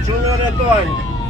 Junior Estuario.